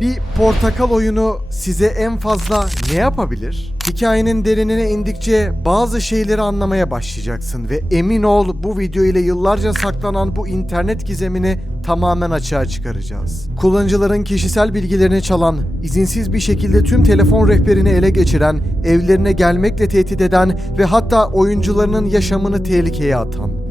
Bir portakal oyunu size en fazla ne yapabilir? Hikayenin derinine indikçe bazı şeyleri anlamaya başlayacaksın ve emin ol bu video ile yıllarca saklanan bu internet gizemini tamamen açığa çıkaracağız. Kullanıcıların kişisel bilgilerini çalan, izinsiz bir şekilde tüm telefon rehberini ele geçiren, evlerine gelmekle tehdit eden ve hatta oyuncularının yaşamını tehlikeye atan.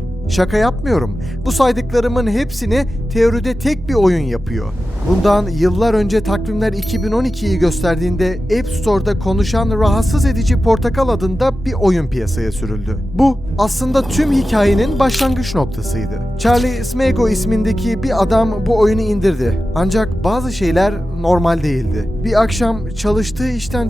Şaka yapmıyorum. Bu saydıklarımın hepsini teoride tek bir oyun yapıyor. Bundan yıllar önce takvimler 2012'yi gösterdiğinde App Store'da konuşan rahatsız edici portakal adında bir oyun piyasaya sürüldü. Bu aslında tüm hikayenin başlangıç noktasıydı. Charlie Smego ismindeki bir adam bu oyunu indirdi. Ancak bazı şeyler normal değildi. Bir akşam çalıştığı işten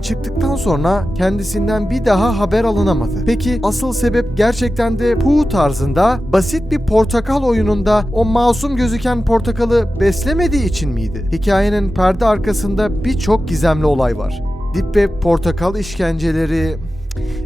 çıktıktan sonra kendisinden bir daha haber alınamadı. Peki asıl sebep gerçekten de Pooh tarzında basit bir portakal oyununda o masum gözüken portakalı beslemediği için miydi? Hikayenin perde arkasında birçok gizemli olay var. Deep Web portakal işkenceleri,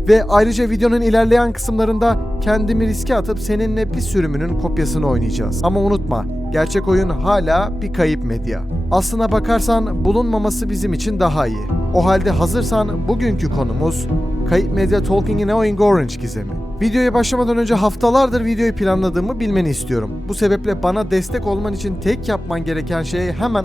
ve ayrıca videonun ilerleyen kısımlarında kendimi riske atıp seninle bir sürümünün kopyasını oynayacağız. Ama unutma, gerçek oyun hala bir kayıp medya. Aslına bakarsan bulunmaması bizim için daha iyi. O halde hazırsan bugünkü konumuz Kayıp Medya Talking in Annoying Orange gizemi. Videoya başlamadan önce haftalardır videoyu planladığımı bilmeni istiyorum. Bu sebeple bana destek olman için tek yapman gereken şey hemen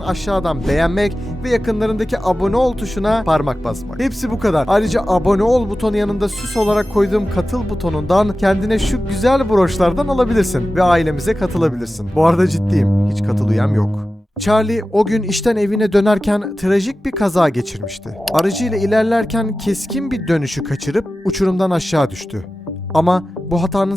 aşağıdan beğenmek ve yakınlarındaki abone ol tuşuna parmak basmak. Hepsi bu kadar. Ayrıca abone ol butonu yanında süs olarak koyduğum katıl butonundan kendine şu güzel broşlardan alabilirsin ve ailemize katılabilirsin. Bu arada ciddiyim. Hiç katıl üyem yok. Charlie o gün işten evine dönerken trajik bir kaza geçirmişti. Aracıyla ilerlerken keskin bir dönüşü kaçırıp uçurumdan aşağı düştü. Ama bu hatanın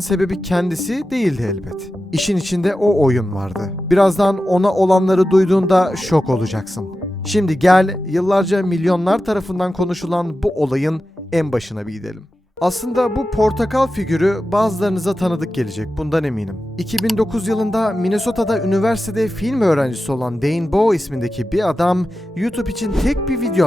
sebebi kendisi değildi elbet. İşin içinde o oyun vardı. Birazdan ona olanları duyduğunda şok olacaksın. Şimdi gel yıllarca milyonlar tarafından konuşulan bu olayın en başına bir gidelim. Aslında bu portakal figürü bazılarınıza tanıdık gelecek bundan eminim. 2009 yılında Minnesota'da üniversitede film öğrencisi olan Dane Bow ismindeki bir adam YouTube için tek bir video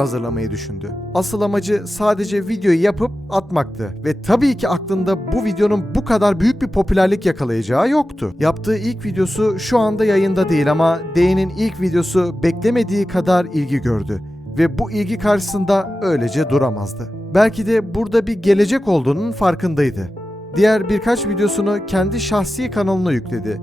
hazırlamayı düşündü. Asıl amacı sadece videoyu yapıp atmaktı ve tabii ki aklında bu videonun bu kadar büyük bir popülerlik yakalayacağı yoktu. Yaptığı ilk videosu şu anda yayında değil ama Dane'in ilk videosu beklemediği kadar ilgi gördü ve bu ilgi karşısında öylece duramazdı. Belki de burada bir gelecek olduğunun farkındaydı. Diğer birkaç videosunu kendi şahsi kanalına yükledi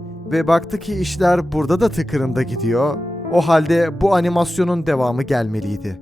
ve baktı ki işler burada da tıkırında gidiyor. O halde bu animasyonun devamı gelmeliydi.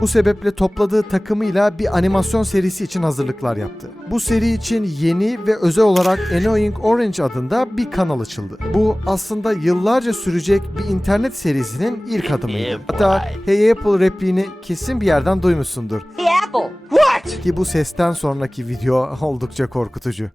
Bu sebeple topladığı takımıyla bir animasyon serisi için hazırlıklar yaptı. Bu seri için yeni ve özel olarak Annoying Orange adında bir kanal açıldı. Bu aslında yıllarca sürecek bir internet serisinin ilk adımıydı. Hatta Hey Apple repliğini kesin bir yerden duymuşsundur. Hey Apple. What? Ki bu sesten sonraki video oldukça korkutucu.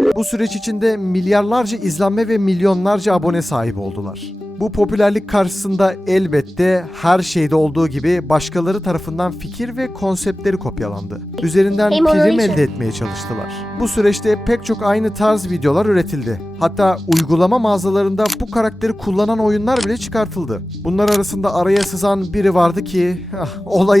Bu süreç içinde milyarlarca izlenme ve milyonlarca abone sahibi oldular. Bu popülerlik karşısında elbette her şeyde olduğu gibi başkaları tarafından fikir ve konseptleri kopyalandı. Üzerinden prim elde etmeye çalıştılar. Bu süreçte pek çok aynı tarz videolar üretildi. Hatta uygulama mağazalarında bu karakteri kullanan oyunlar bile çıkartıldı. Bunlar arasında araya sızan biri vardı ki ah, olay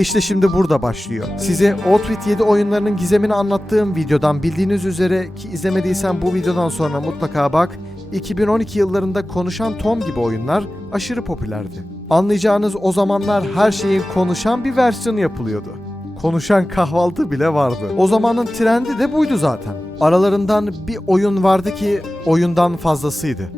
işte şimdi burada başlıyor. Size Outwit 7 oyunlarının gizemini anlattığım videodan bildiğiniz üzere ki izlemediysen bu videodan sonra mutlaka bak 2012 yıllarında konuşan Tom gibi oyunlar aşırı popülerdi. Anlayacağınız o zamanlar her şeyin konuşan bir versiyonu yapılıyordu. Konuşan kahvaltı bile vardı. O zamanın trendi de buydu zaten. Aralarından bir oyun vardı ki oyundan fazlasıydı.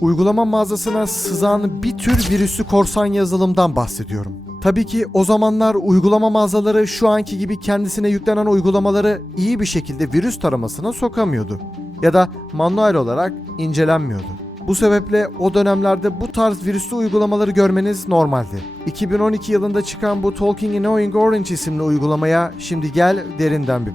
Uygulama mağazasına sızan bir tür virüslü korsan yazılımdan bahsediyorum. Tabii ki o zamanlar uygulama mağazaları şu anki gibi kendisine yüklenen uygulamaları iyi bir şekilde virüs taramasına sokamıyordu. Ya da manuel olarak incelenmiyordu. Bu sebeple o dönemlerde bu tarz virüslü uygulamaları görmeniz normaldi. 2012 yılında çıkan bu Talking Annoying Orange isimli uygulamaya şimdi gel derinden bir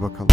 bakalım.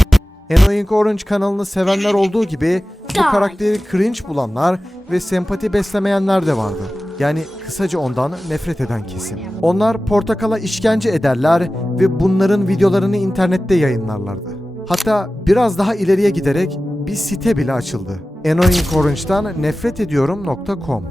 Annoying Orange kanalını sevenler olduğu gibi bu karakteri cringe bulanlar ve sempati beslemeyenler de vardı. Yani kısaca ondan nefret eden kesim. Onlar portakala işkence ederler ve bunların videolarını internette yayınlarlardı. Hatta biraz daha ileriye giderek bir site bile açıldı. AnnoyingOrange'dan nefretediyorum.com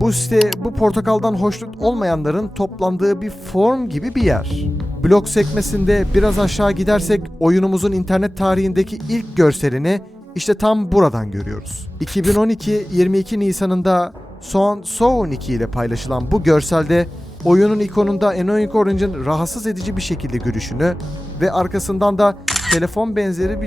Bu site bu portakaldan hoşnut olmayanların toplandığı bir forum gibi bir yer. Blog sekmesinde biraz aşağı gidersek oyunumuzun internet tarihindeki ilk görselini işte tam buradan görüyoruz. 2012 22 Nisan'ında Son Soul 2 ile paylaşılan bu görselde oyunun ikonunda Annoying Orange'ın rahatsız edici bir şekilde gülüşünü ve arkasından da telefon benzeri bir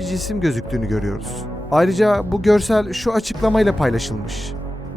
cisim gözüktüğünü görüyoruz. Ayrıca bu görsel şu açıklamayla paylaşılmış.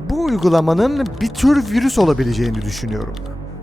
Bu uygulamanın bir tür virüs olabileceğini düşünüyorum.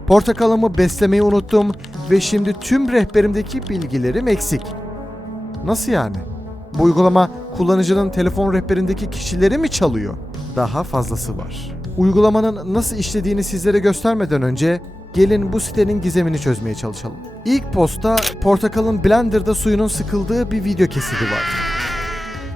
Portakalımı beslemeyi unuttum ve şimdi tüm rehberimdeki bilgilerim eksik. Nasıl yani? Bu uygulama kullanıcının telefon rehberindeki kişileri mi çalıyor? Daha fazlası var. Uygulamanın nasıl işlediğini sizlere göstermeden önce gelin bu sitenin gizemini çözmeye çalışalım. İlk posta portakalın blenderda suyunun sıkıldığı bir video kesidi var.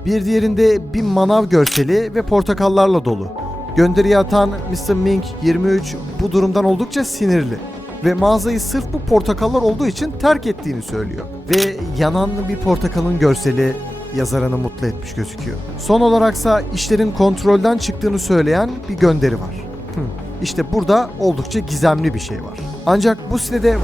Bir diğerinde bir manav görseli ve portakallarla dolu. Gönderiyi atan Mr. Mink 23 bu durumdan oldukça sinirli ve mağazayı sırf bu portakallar olduğu için terk ettiğini söylüyor. Ve yanan bir portakalın görseli yazarını mutlu etmiş gözüküyor. Son olaraksa işlerin kontrolden çıktığını söyleyen bir gönderi var. Hı. İşte burada oldukça gizemli bir şey var. Ancak bu sitede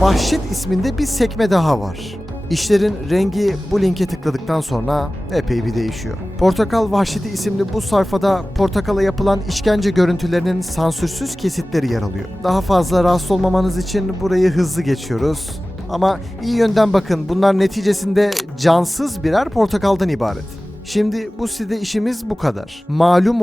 Vahşet isminde bir sekme daha var. İşlerin rengi bu linke tıkladıktan sonra epey bir değişiyor. Portakal Vahşeti isimli bu sayfada portakala yapılan işkence görüntülerinin sansürsüz kesitleri yer alıyor. Daha fazla rahatsız olmamanız için burayı hızlı geçiyoruz. Ama iyi yönden bakın bunlar neticesinde cansız birer portakaldan ibaret. Şimdi bu sitede işimiz bu kadar. Malum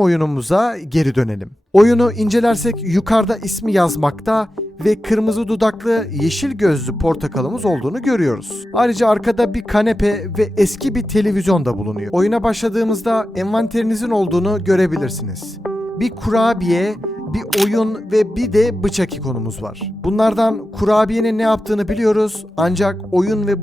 oyunumuza geri dönelim. Oyunu incelersek yukarıda ismi yazmakta ve kırmızı dudaklı yeşil gözlü portakalımız olduğunu görüyoruz. Ayrıca arkada bir kanepe ve eski bir televizyon da bulunuyor. Oyuna başladığımızda envanterinizin olduğunu görebilirsiniz. Bir kurabiye, bir oyun ve bir de bıçak ikonumuz var. Bunlardan kurabiyenin ne yaptığını biliyoruz ancak oyun ve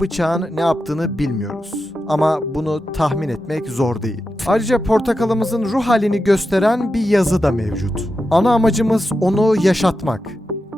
bıçağın ne yaptığını bilmiyoruz. Ama bunu tahmin etmek zor değil. Ayrıca portakalımızın ruh halini gösteren bir yazı da mevcut. Ana amacımız onu yaşatmak.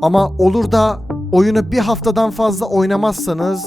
Ama olur da oyunu bir haftadan fazla oynamazsanız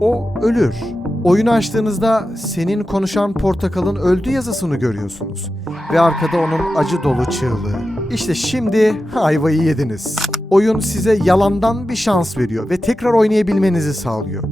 o ölür. Oyunu açtığınızda senin konuşan portakalın öldü yazısını görüyorsunuz. Ve arkada onun acı dolu çığlığı. İşte şimdi ayvayı yediniz. Oyun size yalandan bir şans veriyor ve tekrar oynayabilmenizi sağlıyor.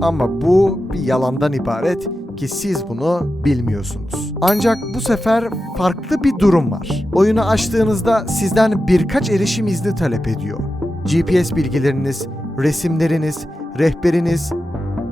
Ama bu bir yalandan ibaret ki siz bunu bilmiyorsunuz. Ancak bu sefer farklı bir durum var. Oyunu açtığınızda sizden birkaç erişim izni talep ediyor. GPS bilgileriniz, resimleriniz, rehberiniz,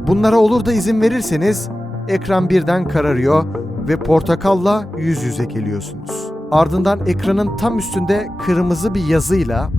Bunlara olur da izin verirseniz ekran birden kararıyor ve portakalla yüz yüze geliyorsunuz. Ardından ekranın tam üstünde kırmızı bir yazıyla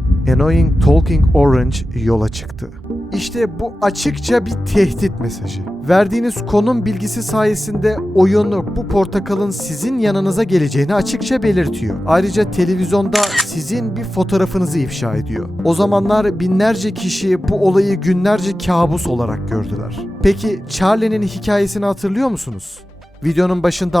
Annoying Talking Orange yola çıktı. İşte bu açıkça bir tehdit mesajı. Verdiğiniz konum bilgisi sayesinde oyun bu portakalın sizin yanınıza geleceğini açıkça belirtiyor. Ayrıca televizyonda sizin bir fotoğrafınızı ifşa ediyor. O zamanlar binlerce kişi bu olayı günlerce kabus olarak gördüler. Peki Charlie'nin hikayesini hatırlıyor musunuz? Videonun başında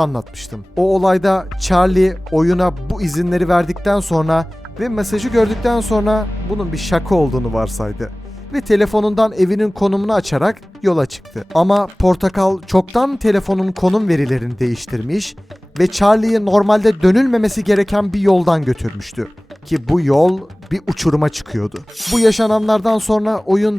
anlatmıştım. O olayda Charlie oyuna bu izinleri verdikten sonra ve mesajı gördükten sonra bunun bir şaka olduğunu varsaydı ve telefonundan evinin konumunu açarak yola çıktı. Ama Portakal çoktan telefonun konum verilerini değiştirmiş ve Charlie'yi normalde dönülmemesi gereken bir yoldan götürmüştü. Ki bu yol bir uçuruma çıkıyordu. Bu yaşananlardan sonra oyun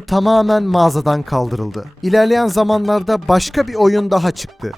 tamamen mağazadan kaldırıldı. İlerleyen zamanlarda başka bir oyun daha çıktı.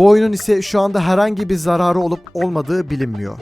Bu oyunun ise şu anda herhangi bir zararı olup olmadığı bilinmiyor.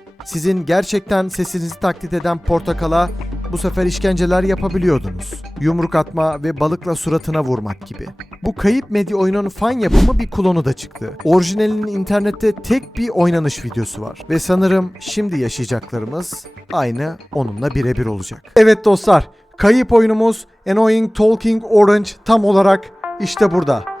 Sizin gerçekten sesinizi taklit eden portakala bu sefer işkenceler yapabiliyordunuz. Yumruk atma ve balıkla suratına vurmak gibi. Bu kayıp medya oyunun fan yapımı bir klonu da çıktı. Orijinalinin internette tek bir oynanış videosu var. Ve sanırım şimdi yaşayacaklarımız aynı onunla birebir olacak. Evet dostlar, kayıp oyunumuz Annoying Talking Orange tam olarak işte burada.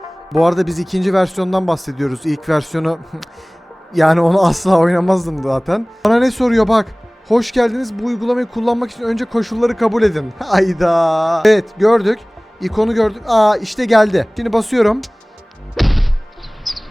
Bu arada biz ikinci versiyondan bahsediyoruz. İlk versiyonu yani onu asla oynamazdım zaten. Bana ne soruyor bak. Hoş geldiniz. Bu uygulamayı kullanmak için önce koşulları kabul edin. Hayda. Evet gördük. İkonu gördük. Aa işte geldi. Şimdi basıyorum.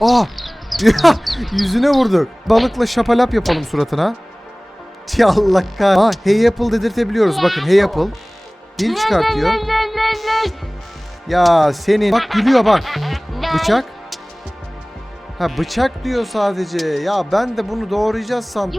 Aa. Yüzüne vurduk. Balıkla şapalap yapalım suratına. Ya Allah kah. Aa hey apple dedirtebiliyoruz. Bakın hey apple. Dil çıkartıyor. Ya senin. Bak gülüyor bak. Bıçak. Ha bıçak diyor sadece. Ya ben de bunu doğrayacağız sandım.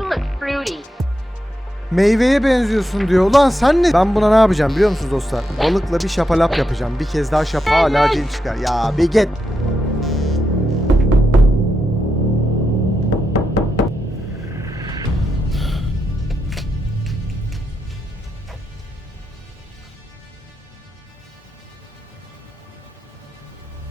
Meyveye benziyorsun diyor. Ulan sen ne? Ben buna ne yapacağım biliyor musunuz dostlar? Balıkla bir şapalap yapacağım. Bir kez daha şap hala dil çıkar. Ya bir git.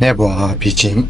Ne bu abicim?